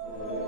you